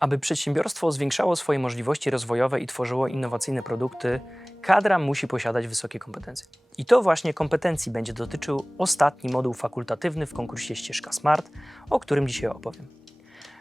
Aby przedsiębiorstwo zwiększało swoje możliwości rozwojowe i tworzyło innowacyjne produkty, kadra musi posiadać wysokie kompetencje. I to właśnie kompetencji będzie dotyczył ostatni moduł fakultatywny w konkursie Ścieżka Smart, o którym dzisiaj opowiem.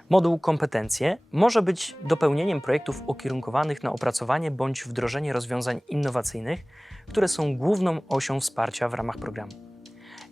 Moduł kompetencje może być dopełnieniem projektów ukierunkowanych na opracowanie bądź wdrożenie rozwiązań innowacyjnych, które są główną osią wsparcia w ramach programu.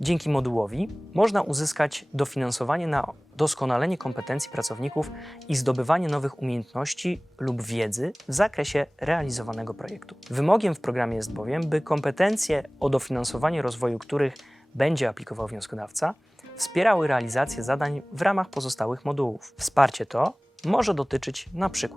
Dzięki modułowi można uzyskać dofinansowanie na doskonalenie kompetencji pracowników i zdobywanie nowych umiejętności lub wiedzy w zakresie realizowanego projektu. Wymogiem w programie jest bowiem, by kompetencje, o dofinansowanie rozwoju których będzie aplikował wnioskodawca, wspierały realizację zadań w ramach pozostałych modułów. Wsparcie to może dotyczyć np.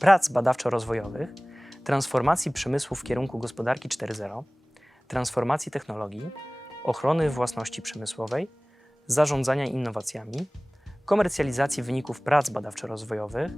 prac badawczo-rozwojowych, transformacji przemysłu w kierunku gospodarki 4.0, transformacji technologii, ochrony własności przemysłowej, zarządzania innowacjami, komercjalizacji wyników prac badawczo-rozwojowych,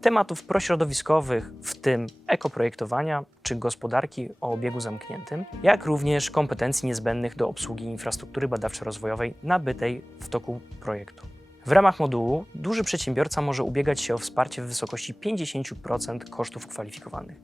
tematów prośrodowiskowych, w tym ekoprojektowania czy gospodarki o obiegu zamkniętym, jak również kompetencji niezbędnych do obsługi infrastruktury badawczo-rozwojowej nabytej w toku projektu. W ramach modułu duży przedsiębiorca może ubiegać się o wsparcie w wysokości 50% kosztów kwalifikowanych.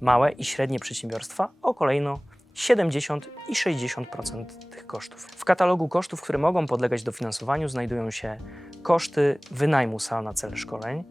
Małe i średnie przedsiębiorstwa o kolejno 70 i 60% tych kosztów. W katalogu kosztów, które mogą podlegać dofinansowaniu, znajdują się koszty wynajmu sal na cele szkoleń,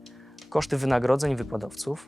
koszty wynagrodzeń wykładowców,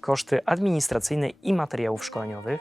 koszty administracyjne i materiałów szkoleniowych,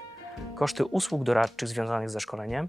koszty usług doradczych związanych ze szkoleniem,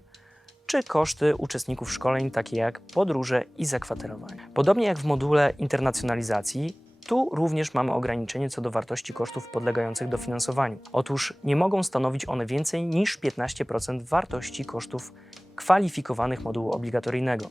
czy koszty uczestników szkoleń, takie jak podróże i zakwaterowanie. Podobnie jak w module internacjonalizacji, tu również mamy ograniczenie co do wartości kosztów podlegających dofinansowaniu. Otóż nie mogą stanowić one więcej niż 15% wartości kosztów kwalifikowanych modułu obligatoryjnego.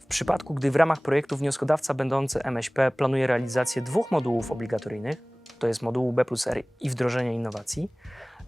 W przypadku, gdy w ramach projektu wnioskodawca będący MŚP planuje realizację dwóch modułów obligatoryjnych, to jest modułu B plus R i wdrożenia innowacji,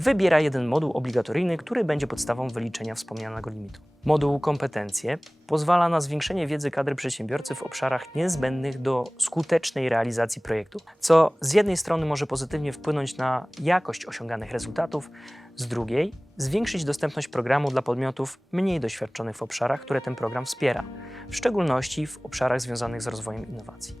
wybiera jeden moduł obligatoryjny, który będzie podstawą wyliczenia wspomnianego limitu. Moduł kompetencje pozwala na zwiększenie wiedzy kadry przedsiębiorcy w obszarach niezbędnych do skutecznej realizacji projektu, co z jednej strony może pozytywnie wpłynąć na jakość osiąganych rezultatów, z drugiej zwiększyć dostępność programu dla podmiotów mniej doświadczonych w obszarach, które ten program wspiera, w szczególności w obszarach związanych z rozwojem innowacji.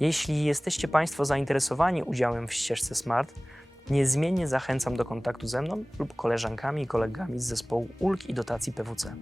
Jeśli jesteście Państwo zainteresowani udziałem w ścieżce SMART, niezmiennie zachęcam do kontaktu ze mną lub koleżankami i kolegami z zespołu ulg i dotacji PWC.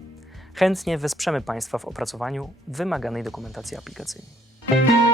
Chętnie wesprzemy Państwa w opracowaniu wymaganej dokumentacji aplikacyjnej.